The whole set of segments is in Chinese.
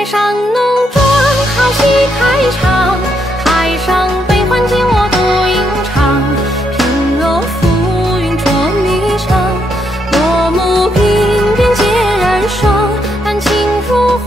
台上浓妆好戏开场，台上悲欢皆我独吟唱。翩若浮云捉迷藏，落幕鬓边皆染霜。丹青如画，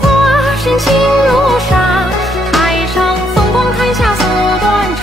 深情如纱。台上风光，台下诉断肠。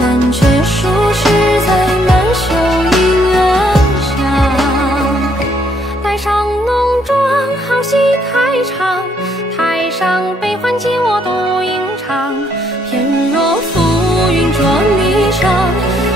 难却数十载，满袖银暗香。台上上悲欢皆我独吟唱。翩若浮云捉迷藏，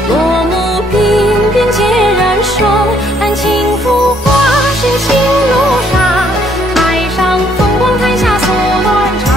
落幕鬓边皆染霜。丹青如画，深情如纱。台上风光，台下诉断肠。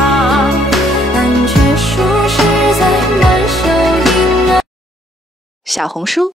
难却数十载，满袖银暗。小红书